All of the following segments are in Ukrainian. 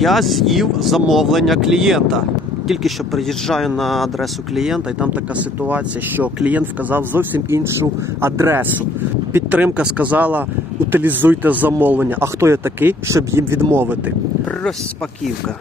Я з'їв замовлення клієнта. Тільки що приїжджаю на адресу клієнта, і там така ситуація, що клієнт вказав зовсім іншу адресу. Підтримка сказала: утилізуйте замовлення. А хто я такий, щоб їм відмовити? Розпаківка.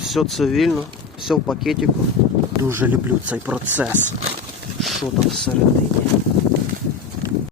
Все цивільно, все в пакетику. Дуже люблю цей процес. Що там всередині?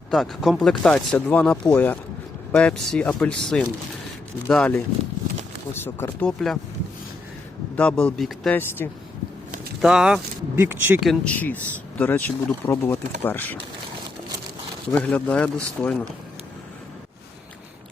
Так, комплектація, два напоя. Пепсі, апельсин. Далі. Ось картопля. Double Big Tasty. Та Big Chicken Cheese. До речі, буду пробувати вперше. Виглядає достойно.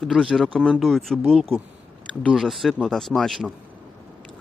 Друзі, рекомендую цю булку. Дуже ситно та смачно.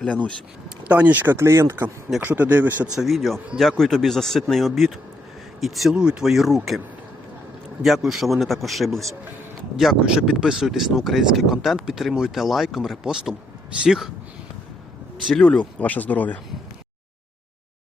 Глянусь. Танечка, клієнтка, якщо ти дивишся це відео, дякую тобі за ситний обід і цілую твої руки. Дякую, що вони так ошиблись. Дякую, що підписуєтесь на український контент, підтримуєте лайком, репостом. Всіх цілюлю, ваше здоров'я.